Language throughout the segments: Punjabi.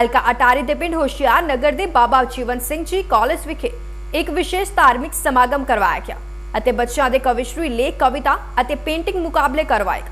ਹਲਕਾ ਅਟਾਰੀ ਦੇ ਪਿੰਡ ਹੋਸ਼ਿਆਰ ਨਗਰ ਦੇ ਬਾਬਾ ਜੀਵਨ ਸਿੰਘ ਜੀ ਕਾਲਜ ਵਿਖੇ ਇੱਕ ਵਿਸ਼ੇਸ਼ ਧਾਰਮਿਕ ਸਮਾਗਮ ਕਰਵਾਇਆ ਗਿਆ ਅਤੇ ਬੱਚਿਆਂ ਦੇ ਕਵਿਸ਼ਰੀ ਲੇਖ, ਕਵਿਤਾ ਅਤੇ ਪੇਂਟਿੰਗ ਮੁਕਾਬਲੇ ਕਰਵਾਏ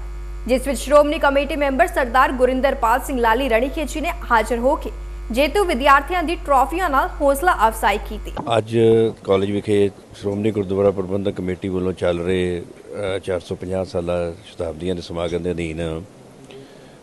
ਜਿਸ ਵਿੱਚ ਸ਼੍ਰੋਮਣੀ ਕਮੇਟੀ ਮੈਂਬਰ ਸਰਦਾਰ ਗੁਰਿੰਦਰਪਾਲ ਸਿੰਘ ਲਾਲੀ ਰਣੀਕੇ ਜੀ ਨੇ ਹਾਜ਼ਰ ਹੋ ਕੇ ਜੇਤੂ ਵਿਦਿਆਰਥੀਆਂ ਦੀ ਟਰਾਫੀਆਂ ਨਾਲ ਹੌਸਲਾ ਅਫਜ਼ਾਈ ਕੀਤੀ। ਅੱਜ ਕਾਲਜ ਵਿਖੇ ਸ਼੍ਰੋਮਣੀ ਗੁਰਦੁਆਰਾ ਪ੍ਰਬੰਧਕ ਕਮੇਟੀ ਵੱਲੋਂ ਚੱਲ ਰਹੇ 450 ਸਾਲਾ ਸ਼ਤਾਬਦੀਆਂ ਦੇ ਸਮਾਗਮ ਦੇ ਅਧੀਨ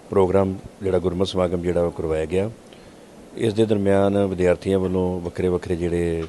ਪ੍ਰੋਗਰਾਮ, ਜਿਹੜਾ ਗੁਰਮਤਿ ਸਮਾਗਮ ਜਿਹੜਾ ਉਹ ਕਰਵਾਇਆ ਗਿਆ। ਇਸ ਦੇ ਦਰਮਿਆਨ ਵਿਦਿਆਰਥੀਆਂ ਵੱਲੋਂ ਵੱਖਰੇ ਵੱਖਰੇ ਜਿਹੜੇ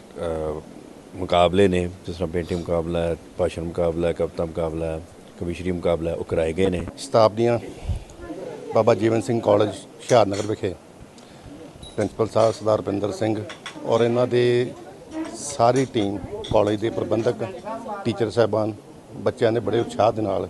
ਮੁਕਾਬਲੇ ਨੇ ਜਿਸ ਤਰ੍ਹਾਂ ਪੇਂਟਿੰਗ ਮੁਕਾਬਲਾ ਹੈ ਭਾਸ਼ਣ ਮੁਕਾਬਲਾ ਹੈ ਕਵਿਤਾ ਮੁਕਾਬਲਾ ਹੈ ਕਵਿਸ਼ਰੀ ਮੁਕਾਬਲਾ ਹੈ, ਉਹ ਕਰਾਏ ਗਏ ਨੇ। ਸ਼ਤਾਬਦੀਆਂ ਬਾਬਾ ਜੀਵਨ ਸਿੰਘ ਕਾਲਜ ਹੁਸ਼ਿਆਰਨਗਰ ਵਿਖੇ ਪ੍ਰਿੰਸੀਪਲ ਸਾਹਿਬ ਸਰਦਾਰ ਰੁਪਿੰਦਰ ਸਿੰਘ ਔਰ ਇਹਨਾਂ ਦੇ ਸਾਰੀ ਟੀਮ ਕਾਲਜ ਦੇ ਪ੍ਰਬੰਧਕ ਟੀਚਰ ਸਾਹਿਬਾਨ ਬੱਚਿਆਂ ਦੇ ਬੜੇ ਉਤਸ਼ਾਹ ਦੇ ਨਾਲ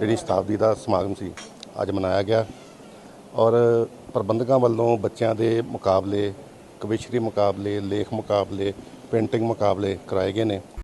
ਜਿਹੜੀ ਸ਼ਤਾਬਦੀ ਦਾ ਸਮਾਗਮ ਸੀ ਅੱਜ ਮਨਾਇਆ ਗਿਆ ਔਰ ਪ੍ਰਬੰਧਕਾਂ ਵੱਲੋਂ ਬੱਚਿਆਂ ਦੇ ਮੁਕਾਬਲੇ ਕਵਿਸ਼ਰੀ ਮੁਕਾਬਲੇ ਲੇਖ ਮੁਕਾਬਲੇ ਪੇਂਟਿੰਗ ਮੁਕਾਬਲੇ ਕਰਾਏ ਗਏ ਨੇ।